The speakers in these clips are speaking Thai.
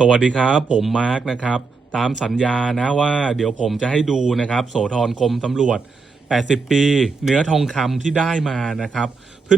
สวัสดีครับ ผมมาร์กนะครับ ตามสัญญานะว่าเดี๋ยวผมจะให้ดูนะครับ โสธรกรมตำรวจ 80 ปี เนื้อทองคำที่ได้มานะครับ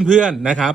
เพื่อนๆนะครับ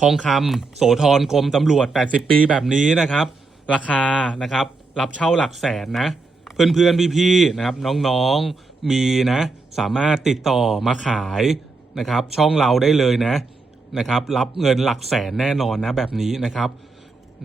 ทองคำโสธรกรมตำรวจ 80 ปีแบบนี้นะครับ ราคานะครับ รับเช่าหลักแสนนะ เพื่อนๆพี่ๆนะครับ น้องๆมีนะ สามารถติดต่อมาขายนะครับ ช่องเราได้เลยนะนะครับ รับเงินหลักแสนแน่นอนนะแบบนี้นะครับ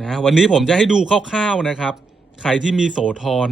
นะวันนี้ผมจะให้ดูคร่าวๆนะครับ ใครที่มีโสธร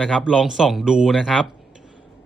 นะครับ ลองส่องดูนะครับ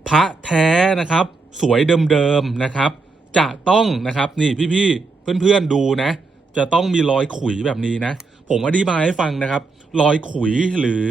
พระแท้นะครับ สวยเดิมๆนะครับ จะต้องนะครับนี่พี่ๆเพื่อนๆดูนะ จะต้องมีรอยขุยแบบนี้นะ ผมอธิบายให้ฟังนะครับ รอยขุยหรือ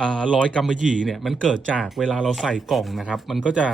อารอยกำมะหยี่เนี่ยมันเกิดจากเวลาเราใส่กล่องนะครับ มันก็จะ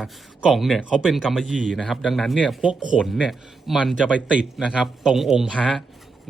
กล่องเนี่ยเขาเป็นกำมะหยี่นะครับ ดังนั้นเนี่ยพวกขนเนี่ยมันจะไปติดนะครับ ตรงองค์พระ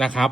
นะครับ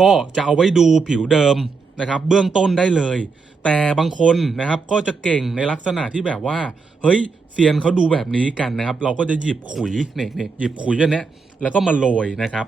ก็จะเอาไว้ดูผิวเดิมนะครับเบื้องต้นได้เลย แต่บางคนนะครับก็จะเก่งในลักษณะที่แบบว่า เฮ้ยเซียนเขาดูแบบนี้กันนะครับ เราก็จะหยิบขุยเนี่ยเนี่ยหยิบขุยอันเนี้ยแล้วก็มาโรยนะครับ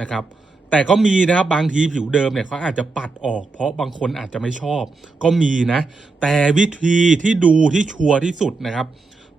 นะครับ แต่ก็มีนะครับบางทีผิวเดิมเนี่ยเขาอาจจะปัดออก เพราะบางคนอาจจะไม่ชอบ ก็มีนะ แต่วิธีที่ดูที่ชัวร์ที่สุดนะครับ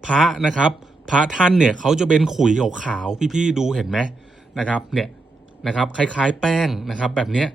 พระนะครับ พระท่านเนี่ยเขาจะเป็นขุยขาวๆพี่ๆดูเห็นไหมนะครับเนี่ย นะครับคล้ายๆ แป้งนะครับแบบนี้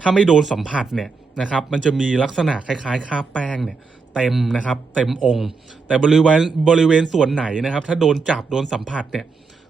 ถ้าไม่โดนสัมผัสเนี่ยนะครับมันจะมีลักษณะคล้ายๆคราบแป้งเนี่ยเต็มนะครับเต็มองค์ แต่บริเวณบริเวณส่วนไหนนะครับ ถ้าโดนจับโดนสัมผัสเนี่ย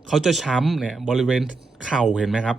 เขาจะช้ำเนี่ยบริเวณเข่าเห็นไหมครับ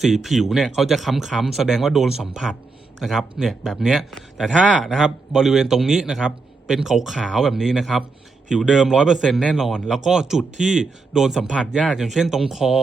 สีผิวเนี่ยเขาจะค้ำๆแสดงว่าโดนสัมผัสนะครับเนี่ยแบบนี้แต่ถ้านะครับบริเวณตรงนี้นะครับเป็นขาวๆแบบนี้นะครับ ผิวเดิม 100%แน่นอน แล้วก็จุดที่โดนสัมผัสยากอย่างเช่นตรงคอ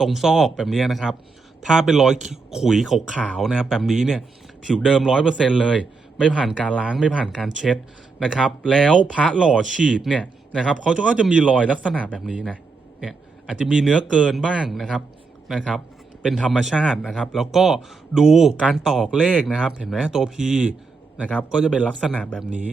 ตรงซอกแบบนี้นะครับ ถ้าเป็นรอยขุยขาวๆนะครับแบบนี้เนี่ยผิวเดิม 100%เลย ไม่ผ่านการล้างไม่ผ่านการเช็ดนะครับ แล้วพระหล่อฉีดเนี่ยนะครับเขาก็จะมีรอยลักษณะแบบนี้นะเนี่ยอาจจะมีเนื้อเกินบ้างนะครับนะครับเป็นธรรมชาตินะครับ แล้วก็ดูการตอกเลขนะครับ เห็นไหมตัว P นะครับก็จะเป็นลักษณะแบบนี้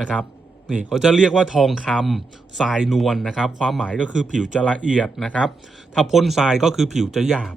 นะครับ นี่เขาจะเรียกว่าทองคำทรายนวลนะครับ ความหมายก็คือผิวจะละเอียดนะครับ ถ้าพ่นทรายก็คือผิวจะหยาบ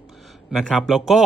นะครับ แล้วก็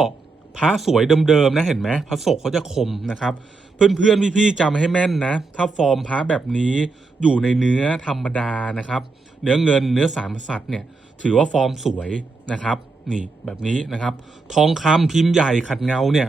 พระสวยเดิมๆนะเห็นไหมพระศกเขาจะคมนะครับ เพื่อนๆพี่ๆจำให้แม่นนะ ถ้าฟอร์มพระแบบนี้อยู่ในเนื้อธรรมดานะครับ เนื้อเงินเนื้อสามสัตว์เนี่ยถือว่าฟอร์มสวยนะครับนี่แบบนี้นะครับ ทองคำพิมพ์ใหญ่ขัดเงาเนี่ย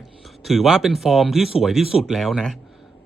ถือว่าเป็นฟอร์มที่สวยที่สุดแล้วนะ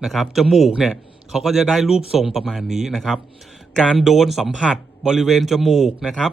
นะครับจมูกเนี่ย เขาก็จะได้รูปทรงประมาณนี้นะครับ การโดนสัมผัสบริเวณจมูกนะครับ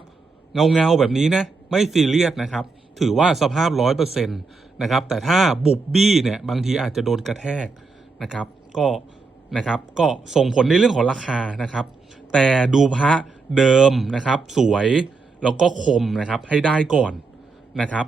เงาเงาๆแบบนี้นะไม่ซีเรียสนะครับ ถือว่าสภาพร้อยเปอร์เซ็นต์นะครับแต่ถ้าบุบบี้เนี่ยบางทีอาจจะโดนกระแทกนะครับก็นะครับก็ส่งผลในเรื่องของราคานะครับ แต่ดูพระเดิมนะครับสวยแล้วก็คมนะครับให้ได้ก่อนนะครับ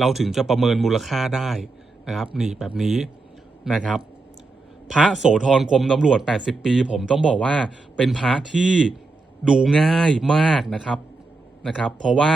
เราถึงจะประเมินมูลค่าได้นะครับนี่แบบนี้นะครับ พระโสธรกรมตำรวจ 80 ปี ผมต้องบอกว่าเป็นพระที่ดูง่ายมากนะครับนะครับ เพราะว่า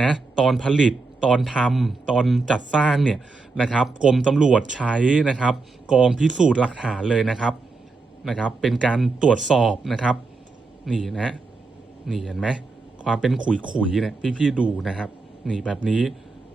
นะตอนผลิตตอนทำตอนจัดสร้างเนี่ยนะครับกรมตำรวจใช้นะครับ กองพิสูจน์หลักฐานเลยนะครับนะครับ เป็นการตรวจสอบนะครับ นี่นะนี่เห็นไหมความเป็นขุยขุยๆเนี่ยพี่ๆดูนะครับ นี่แบบนี้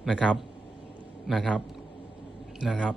นะครับนะครับนะครับ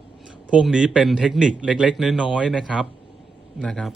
พวกนี้เป็นเทคนิคเล็กๆ น้อยๆนะครับนะครับ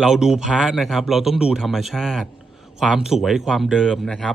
เราดูพระนะครับ เราต้องดูธรรมชาติ ความสวยความเดิมนะครับ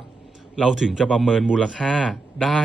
เราถึงจะประเมินมูลค่าได้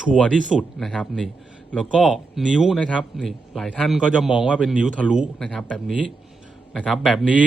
ชัวร์ที่สุดนะครับนี่ แล้วก็นิ้วนะครับนี่หลายท่านก็จะมองว่าเป็นนิ้วทะลุนะครับ แบบนี้นะครับ แบบนี้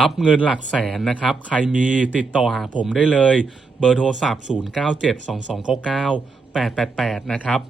รับเงินหลักแสนนะครับ ใครมีติดต่อหาผมได้เลย เบอร์โทรศัพท์ 0972299888 นะครับ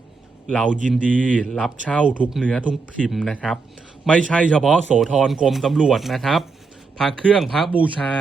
เรายินดีรับเช่าทุกเนื้อทุกพิมพ์นะครับ ไม่ใช่เฉพาะโสธรกรมตำรวจนะครับพระเครื่องพระบูชา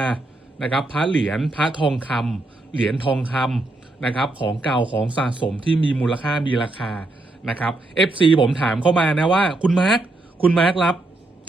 นะครับพระเหรียญพระทองคำเหรียญทองคำนะครับของเก่าของสะสมที่มีมูลค่ามีราคานะครับ FC ผมถามเข้ามานะว่าคุณมาร์คคุณมาร์ครับ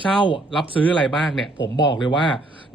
เช่ารับซื้ออะไรบ้างเนี่ยผมบอกเลยว่า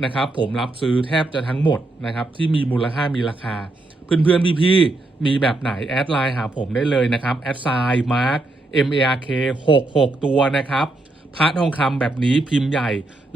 นะครับผมรับซื้อแทบจะทั้งหมดนะครับที่มีมูลค่ามีราคา เพื่อนๆพี่ๆมีแบบไหนแอดไลน์หาผมได้เลยนะครับแอดไซน์มาร์ค M A R K 66 ตัวนะครับพระทองคำแบบนี้พิมพ์ใหญ่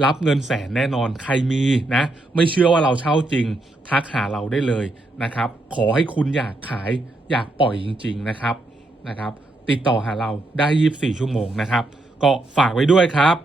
รับเงินแสนแน่นอนใครมีนะ ไม่เชื่อว่าเราเช่าจริง ทักหาเราได้เลยนะครับ ขอให้คุณอยากขายอยากปล่อยจริง ๆนะครับนะครับ ติดต่อหาเราได้ 24 ชั่วโมงนะครับ ก็ฝากไว้ด้วยครับ